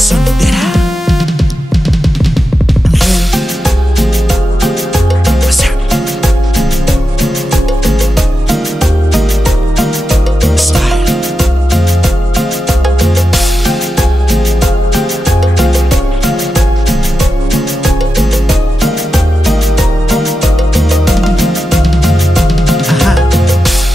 Listen.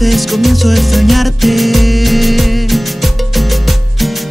Veces comienzo a extrañarte.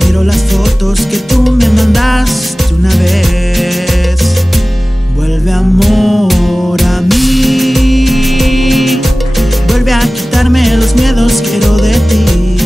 Miro las fotos que tú me mandaste una vez. Vuelve amor a mí. Vuelve a quitarme los miedos, quiero de ti.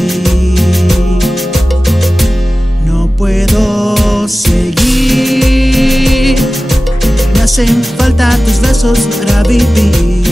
No puedo seguir. Me hacen falta tus besos para vivir.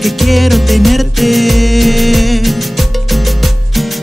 Que quiero tenerte,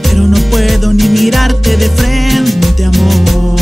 pero no puedo ni mirarte de frente, amor.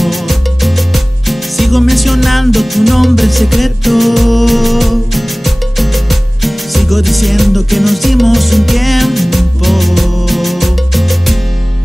Sigo mencionando tu nombre secreto. Sigo diciendo que nos dimos un tiempo.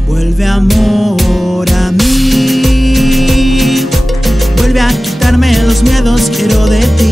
Vuelve amor a mí. Vuelve a quitarme los miedos, quiero de ti.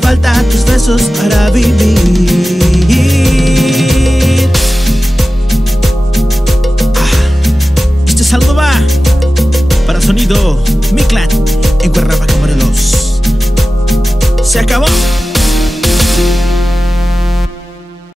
falta tus besos para vivir. Ah, este saludo va para Sonido Miclat en Cuerrapa Camarolos. Se acabó.